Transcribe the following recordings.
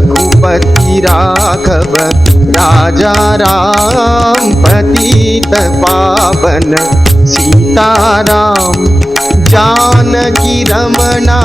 रघुपति राघव राजा राम पतित पावन सीताराम जानकी रमणा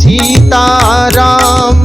सीताराम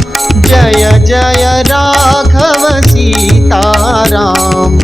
जय जय राघव सीताराम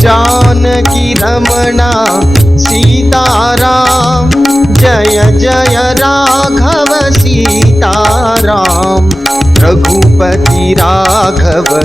जानकी रमणा सीताराम जय जय राघव सीताराम पती राघव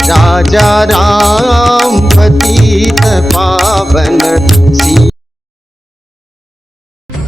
राजा राम पतीत पावन सी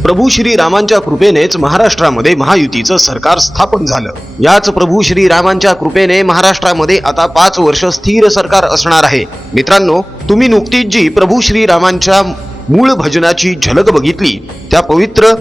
प्रभू श्री रामांच्या कृपेनेच महाराष्ट्रामध्ये महायुतीचं सरकार स्थापन झालं. याच प्रभू श्री रामांच्या कृपेने महाराष्ट्रामध्ये आता पाच वर्ष स्थिर सरकार असणार आहे. मित्रांनो तुम्ही नुकतीच जी प्रभू श्री रामांच्या मूळ भजनाची झलक बघितली त्या पवित्र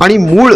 आणि मूळ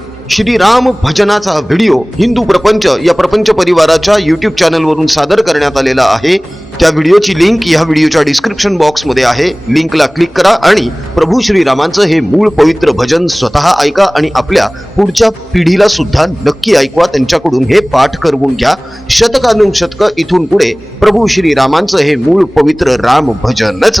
श्रीराम भजनाचा व्हिडिओ हिंदू प्रपंच या प्रपंच परिवाराच्या युट्यूब चॅनलवरून सादर करण्यात आलेला आहे. त्या व्हिडिओची लिंक या व्हिडिओच्या डिस्क्रिप्शन बॉक्समध्ये आहे. लिंकला क्लिक करा आणि प्रभू श्रीरामांचं हे मूळ पवित्र भजन स्वतः ऐका आणि आपल्या पुढच्या पिढीला सुद्धा नक्की ऐकवा. त्यांच्याकडून हे पाठ करवून घ्या. शतकानुशतक इथून पुढे प्रभू श्रीरामांचं हे मूळ पवित्र राम भजनच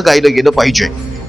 गायलं गेलं पाहिजे.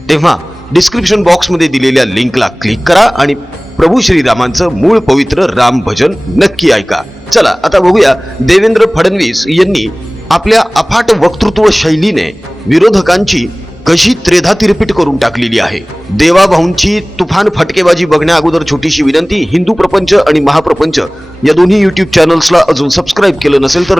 तेव्हा डिस्क्रिप्शन बॉक्समध्ये दिलेल्या लिंकला क्लिक करा आणि प्रभू श्रीरामांचं मूळ पवित्र राम भजन नक्की ऐका. चला आता बघूया देवेंद्र फडणवीस यांनी आपल्या अफाट वक्तृत्व शैलीने विरोधकांची कशी त्रेधा तिरपीट करून टाकलेली आहे? देवाभाऊंची तुफान फटकेबाजी बघण्या अगोदर छोटीशी विनंती हिंदू प्रपंच आणि महाप्रपंच या दोन्ही युट्यूब चॅनल्सला अजून सबस्क्राईब केलं नसेल तर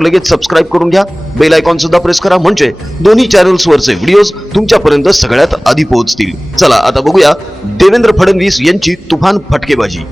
लगेच सबस्क्राईब करून घ्या. बेल आयकॉन सुद्धा प्रेस करा. म्हणजे दोन्ही चॅनल्सवरचे व्हिडिओज तुमच्यापर्यंत सगळ्यात आधी पोहोचतील. चला आता बघूया देवेंद्र फडणवीस यांची तुफान फटकेबाजी.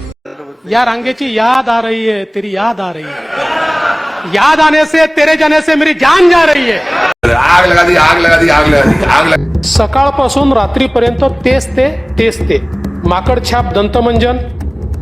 या रांगेची याद आ रही है तेरी याद आ रही है. याद आने से तेरे जाने से मेरी जान जा रही है. आग लगा दी आग लगा दी आग लगा दी आग लगा सकाळपासून रात्रीपर्यंत तेच ते तेच ते. माकड छाप दंतमंजन.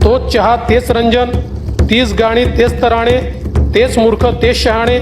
तोच चहा तेच रंजन. तीच गाणी तेच तराणे. तेच मूर्ख तेच शहाणे.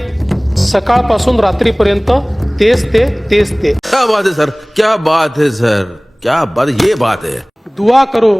सकाळपासून रात्रीपर्यंत तेच ते तेच ते. क्या बात है सर? क्या बात है सर? क्या बात ये बात है। दुआ करो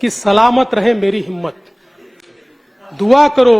कि सलामत रहे मेरी हिम्मत। दुआ करो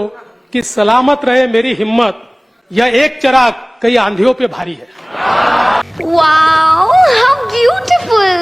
कि सलामत रहे मेरी हिम्मत। यह एक चराग कई आंधियों पे भारी है। Wow, how beautiful!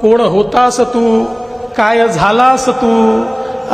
कोण होतास तू काय झालास तू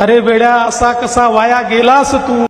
अरे वेड्या असा कसा वाया गेलास तू?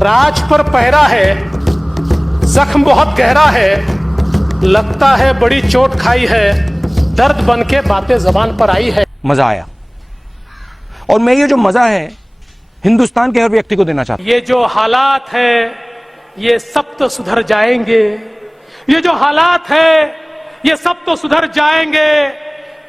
राज पर पहरा है जख्म बहुत गहरा है लगता है बड़ी चोट खाई है दर्द बन के बातें जबान पर आई है। मज़ा आया। और मैं ये जो मज़ा है हिंदुस्तान के हर व्यक्ति को देना चाहता हूँ। ये जो हालात है ये सब तो सुधर जाएँगे। ये जो हालात है ये सब तो सुधर जाएँगे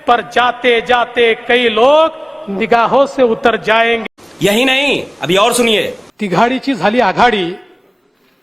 पर जाते जाते कई लोग निगाहों से उतर जाएँगे। यही नहीं अभी और सुनिए। तिघाडीची झाली आघाडी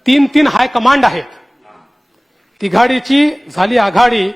तीन तीन हाय कमांड आहेत। तिघाडीची झाली आघाडी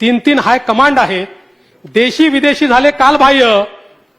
तीन तीन हाय कमांड आहेत। देशी विदेशी झाले काल कालबाह्य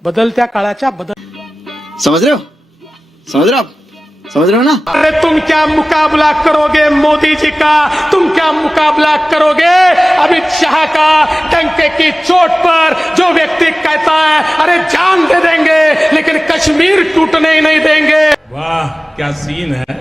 बदलत्या काळाच्या बदल समझ रहे हो? समझ रहे हो आप? समझ रहे हो ना? अरे तुम क्या मुकाबला करोगे मोदी जी का? तुम क्या मुकाबला करोगे अमित शाह का टंके की चोट पर? जो व्यक्ति कहता है अरे जान दे देंगे लेकिन कश्मीर टूटने ही नहीं देंगे। वाह क्या सीन है?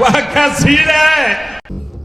वाह क्या सीन है?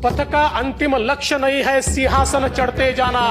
पथ का अंतिम लक्ष्य नहीं है सिंहासन चढ़ते जाना।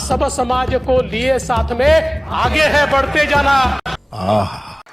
सब समाज को लिए साथ में आगे है बढ़ते जाना।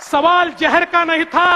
सवाल जहर का नहीं था।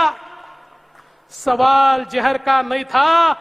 सवाल जहर का नहीं था।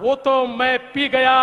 वो तो मैं पी गया।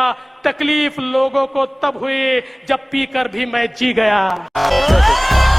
तकलीफ़ लोगों को तब हुई जब पीकर भी मैं जी गया।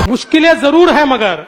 मुश्किलें ज़रूर है मगर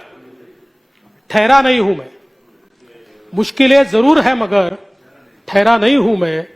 ठहरा नहीं हूँ मैं। मुश्किलें ज़रूर है मगर ठहरा नहीं हूँ मैं।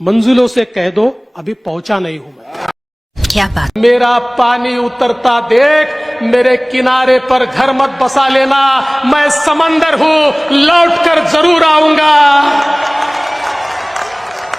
मंजिलों से कह दो अभी पहुँचा नहीं हूँ मैं। क्या बात? मेरा पानी उतरता देख मेरे किनारे पर घर मत बसा लेना। मैं समंदर हूँ लौट कर ज़रूर आऊँगा।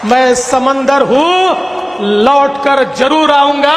मैं समंदर हूँ लौट कर ज़रूर आऊँगा।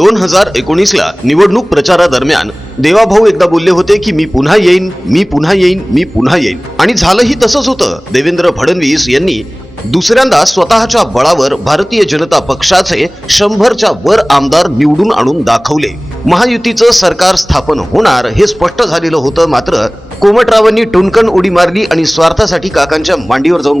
दोन हजार एकोणीसला निवडणूक प्रचारादरम्यान देवाभाऊ एकदा बोलले होते की मी पुन्हा येईन मी पुन्हा येईन मी पुन्हा येईन. आणि झालंही तसंच होतं. देवेंद्र फडणवीस यांनी दुसऱ्यांदा स्वतःच्या बळावर भारतीय जनता पक्षाचे शंभरच्या वर आमदार निवडून आणून दाखवले. महायुतीचं सरकार स्थापन होणार हे स्पष्ट झालेलं होतं मात्र कोमटरावांनी टुनकन उडी मारली आणि स्वार्थासाठी काकांच्या मांडीवर जाऊन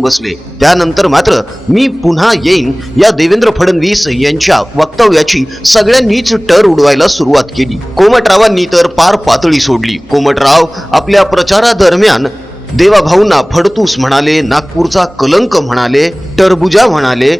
बसले. त्यानंतर मात्र मी पुन्हा येईन या देवेंद्र फडणवीस यांच्या वक्तव्याची सगळ्यांनीच टर उडवायला सुरुवात केली. कोमटरावांनी तर पार पातळी सोडली. कोमटराव आपल्या प्रचारादरम्यान देवाभाऊंना फडतूस म्हणाले नागपूरचा कलंक म्हणाले टरबुजा म्हणाले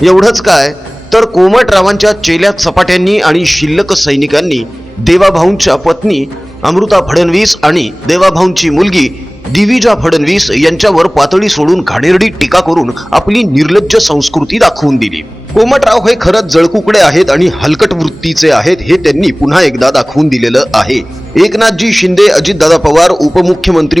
एवढंच काय तर कोमटरावांच्या चेल्या चपाट्यांनी आणि शिल्लक सैनिकांनी देवाभाऊंच्या पत्नी अमृता फडणवीस आणि देवाभाऊंची मुलगी दिविजा फडणवीस यांच्यावर पातळी सोडून घाणेरडी टीका करून आपली निर्लज्ज संस्कृती दाखवून दिली. कोमटराव हे खरंच जळकुकडे आहेत आणि हलकट वृत्तीचे आहेत हे त्यांनी पुन्हा एकदा दाखवून दिलेलं आहे. एकनाथजी शिंदे अजितदादा पवार उपमुख्यमंत्री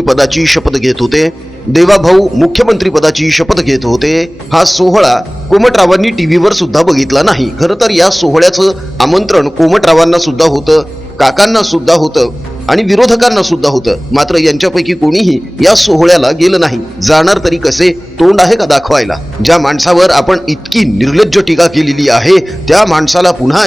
पदाची शपथ घेत होते. देवाभाऊ मुख्यमंत्री पदाची शपथ घेत होते. हा सोहळा कोमटरावांनी टीव्हीवर सुद्धा बघितला नाही. खरं तर या सोहळ्याचं आमंत्रण कोमटरावांना सुद्धा होतं. काकांना सुद्धा होतं. आणि विरोधकांना सुद्धा होतं. मात्र यांच्यापैकी कोणीही या सोहळ्याला गेलं नाही. जाणार तरी कसे? तोंड आहे का दाखवायला? ज्या माणसावर आपण इतकी निर्लज्ज टीका केलेली आहे त्या माणसाला पुन्हा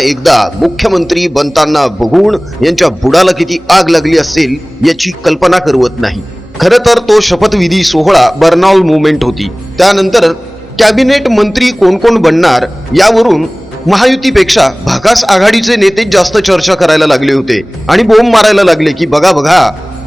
एकदा मुख्यमंत्री बनताना बघून यांच्या बुडाला किती आग लागली असेल याची कल्पना करवत नाही. खरं तर तो शपथविधी सोहळा बर्नाऊल मुवमेंट होती. त्यानंतर कॅबिनेट मंत्री कोण कोण बनणार यावरून महायुतीपेक्षा भाकास आघाडीचे नेते जास्त चर्चा करायला लागले होते आणि बोंब मारायला लागले की बघा बघा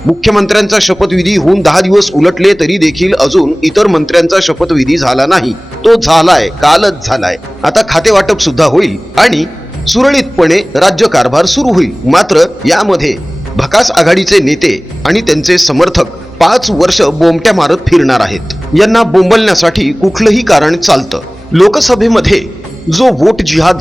मुख्यमंत्र्यांचा शपथविधी होऊन दहा दिवस उलटले तरी देखील अजून इतर मंत्र्यांचा शपथविधी झाला नाही. तो झालाय कालच झालाय. आता खाते वाटप सुद्धा होईल आणि सुरळीतपणे राज्यकारभार सुरू होईल. मात्र यामध्ये भकास आघाडीचे नेते आणि त्यांचे समर्थक पाच वर्ष बोमट्या मारत फिरणार आहेत. यांना बोंबलण्यासाठी कुठलंही कारण चालतं. लोकसभेमध्ये जो वोट जिहाद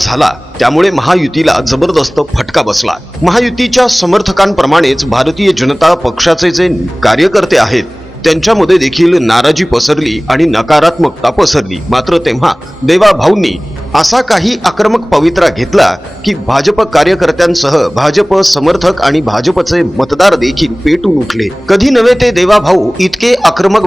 झाला त्यामुळे महायुतीला जबरदस्त फटका बसला. महायुतीच्या समर्थकांप्रमाणेच भारतीय जनता पक्षाचे जे कार्यकर्ते आहेत त्यांच्यामध्ये देखील नाराजी पसरली आणि नकारात्मकता पसरली. मात्र तेव्हा देवा भाऊंनी असा काही आक्रमक पवित्रा घेतला की भाजप कार्यकर्त्यांसह भाजप समर्थक आणि भाजपचे मतदार देखील पेटून उठले. कधी नव्हे ते देवा भाऊ इतके आक्रमक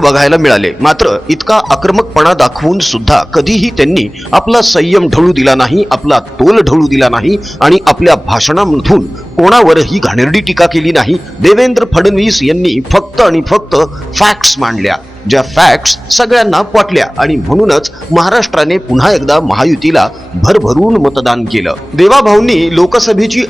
बघायला मिळाले. मात्र इतका आक्रमकपणा दाखवून सुद्धा कधीही त्यांनी आपला संयम ढळू दिला नाही आपला तोल ढळू दिला नाही आणि आपल्या भाषणामधून कोणावरही घाणेरडी टीका केली नाही. देवेंद्र फडणवीस यांनी फक्त आणि फक्त फॅक्ट्स मांडल्या. ज्या फॅक्ट्स सगळ्यांना पटल्या आणि म्हणूनच महाराष्ट्राने पुन्हा एकदा महायुतीला भरभरून मतदान केलं. देवाभाऊंनी लोकसभेची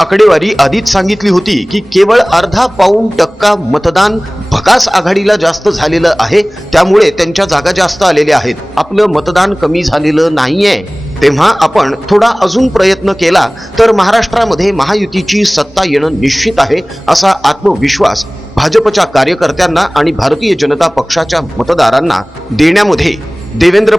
आकडेवारी आधीच सांगितली होती की केवळ अर्धा पाऊण टक्का मतदान भकास आघाडीला जास्त झालेलं आहे त्यामुळे त्यांच्या जागा जास्त आलेल्या आहेत. आपलं मतदान कमी झालेलं नाहीये. तेव्हा आपण थोडा अजून प्रयत्न केला तर महाराष्ट्रामध्ये महायुतीची सत्ता येणं निश्चित आहे असा आत्मविश्वास भाजपच्या कार्यकर्त्यांना आणि भारतीय जनता पक्षाच्या मतदारांना देण्यामध्ये देवेंद्र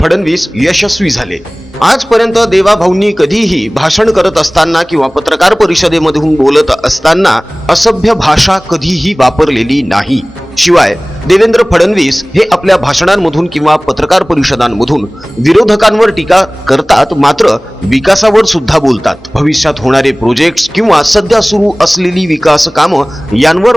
फडणवीस यशस्वी झाले. आजपर्यंत देवाभाऊंनी कधीही भाषण करत असताना किंवा पत्रकार परिषदेमधून बोलत असताना असभ्य भाषा कधीही वापरलेली नाही. शिवाय देवेंद्र फडणवीस हे आपल्या भाषणांमधून किंवा पत्रकार परिषदांमधून विरोधकांवर टीका करतात मात्र विकासावर सुद्धा बोलतात. भविष्यात होणारे प्रोजेक्ट्स किंवा सध्या सुरू असलेली विकास कामं यांवर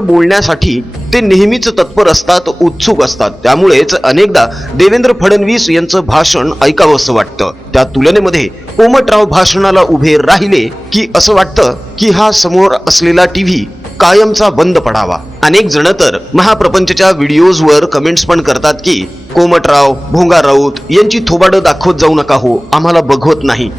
बोलण्यासाठी ते नेहमीच तत्पर असतात उत्सुक असतात. त्यामुळेच अनेकदा देवेंद्र फडणवीस यांचं भाषण ऐकावंसं वाटतं. त्या तुलनेमध्ये कोमटराव भाषणाला उभे राहिले की असं वाटतं की हा समोर असलेला टीव्ही कायमचा बंद पडावा. अनेक जण तर महाप्रपंचच्या व्हिडिओ व्हिडिओजवर कमेंट्स पण करतात की कोमटराव भोंगा राऊत यांची थोबाडं दाखवत जाऊ नका हो आम्हाला बघवत नाही.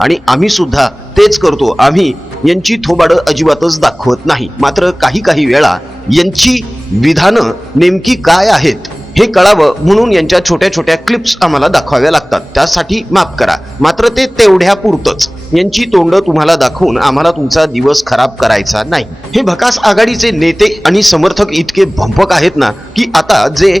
आणि आम्ही सुद्धा तेच करतो. आम्ही यांची थोबाडं अजिबातच दाखवत नाही. मात्र काही काही वेळा यांची विधानं नेमकी काय आहेत हे कळावं म्हणून यांच्या छोट्या छोट्या क्लिप्स आम्हाला दाखवाव्या लागतात. त्यासाठी माफ करा. मात्र ते तेवढ्या पुरतच यांची तोंड तुम्हाला दाखवून आम्हाला तुमचा दिवस खराब करायचा नाही. हे भकास आघाडीचे नेते आणि समर्थक इतके भंपक आहेत ना की आता जे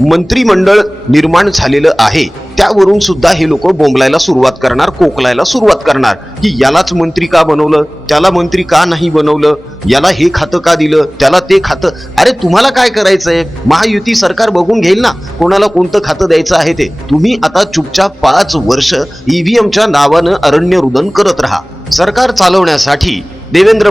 मंत्रिमंडळ निर्माण झालेलं आहे त्यावरून सुद्धा हे लोक बोंबलायला सुरुवात करणार कोकलायला सुरुवात करणार. की यालाच मंत्री का बनवलं? त्याला मंत्री का नाही बनवलं? याला हे खातं का दिलं? त्याला ते खातं? अरे तुम्हाला काय करायचंय? महायुती सरकार बघून घेईल ना कोणाला कोणतं खातं द्यायचं आहे ते. तुम्ही आता चुपचाप पाच वर्ष ईव्हीएमच्या नावानं अरण्य रुदन करत राहा. सरकार चालवण्यासाठी देवेंद्र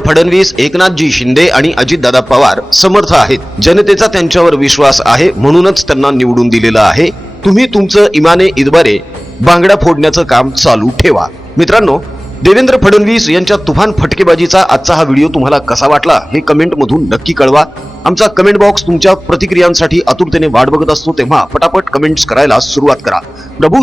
फडणवीस एकनाथजी शिंदे आणि अजितदादा पवार समर्थ आहेत. जनतेचा त्यांच्यावर विश्वास आहे म्हणूनच त्यांना निवडून दिलेलं आहे. तुम्ही तुमचं इमाने इदबारे बांगड्या फोडण्याचं काम चालू ठेवा. मित्रांनो देवेंद्र फडणवीस यांच्या तुफान फटकेबाजीचा आजचा हा व्हिडिओ तुम्हाला कसा वाटला हे कमेंट मधून नक्की कळवा. आमचा कमेंट बॉक्स तुमच्या प्रतिक्रियांसाठी आतुरतेने वाट बघत असतो तेव्हा पटापट कमेंट्स करायला सुरुवात करा. प्रभू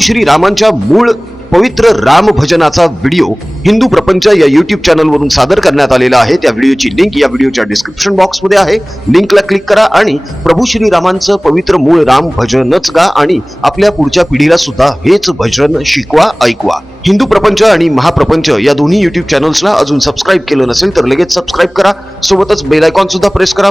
श्री रामांच्या मूळ पवित्र राम भजनाचा व्हिडिओ हिंदू प्रपंच या युट्यूब चॅनलवरून सादर करण्यात आलेला आहे. त्या व्हिडिओची लिंक या व्हिडिओच्या डिस्क्रिप्शन बॉक्समध्ये आहे. लिंकला क्लिक करा आणि प्रभू श्री रामांचं पवित्र मूळ राम भजनच गा आणि आपल्या पुढच्या पिढीला सुद्धा हेच भजन शिकवा ऐकवा. हिंदू प्रपंच आणि महाप्रपंच या दोन्ही युट्यूब चॅनल्सला अजून सबस्क्राईब केलं नसेल तर लगेच सबस्क्राईब करा. सोबतच बेल आयकॉन सुद्धा प्रेस करा.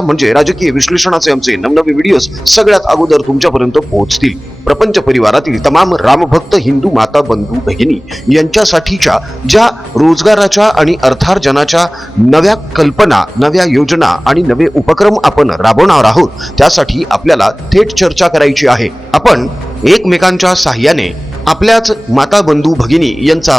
म्हणजे राजकीय विश्लेषणाचे आमचे नवनवे व्हिडिओज सगळ्यात अगोदर तुमच्यापर्यंत पोहोचतील. प्रपंच परिवारातील तमाम रामभक्त हिंदू माता बंधू भगिनी यांच्यासाठीच्या ज्या रोजगाराच्या आणि अर्थार्जनाच्या नव्या कल्पना नव्या योजना आणि नवे उपक्रम आपण राबवणार आहोत त्यासाठी आपल्याला थेट चर्चा करायची आहे. आपण एकमेकांच्या साह्याने आपल्याच माता बंधू भगिनी यांचा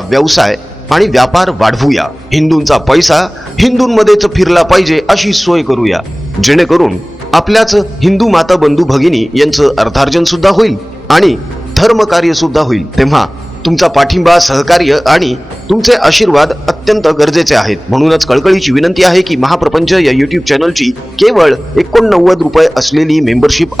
व्यवसाय आणि व्यापार वाढवूया. हिंदूंचा पैसा हिंदूंमध्येच फिरला पाहिजे अशी सोय करूया. जेणेकरून आपल्याच हिंदू माता बंधू भगिनी यांचं अर्थार्जन सुद्धा होईल आणि धर्मकार्य सुद्धा होईल. तेव्हा तुमचा पाठिंबा सहकार्य आणि तुमचे आशीर्वाद अत्यंत गरजेचे आहेत. म्हणूनच कळकळीची विनंती आहे की महाप्रपंच या युट्यूब चॅनलची केवळ एकोणनव्वद रुपये असलेली मेंबरशिप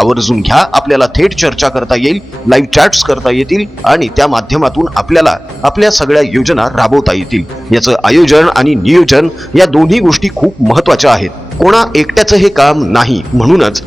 आवर्जून घ्या. आपल्याला थेट चर्चा करता येईल लाईव्ह चॅट्स करता येतील आणि त्या माध्यमातून आपल्याला आपल्या सगळ्या योजना राबवता येतील. याचं आयोजन आणि नियोजन या दोन्ही गोष्टी खूप महत्त्वाच्या आहेत. कोणा एकट्याचं हे काम नाही. म्हणूनच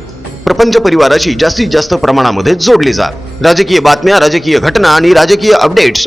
प्रपंच परिवाराशी जास्तीत जास्त प्रमाणामध्ये जोडले जा. राजकीय बातम्या राजकीय घटना आणि राजकीय अपडेट्स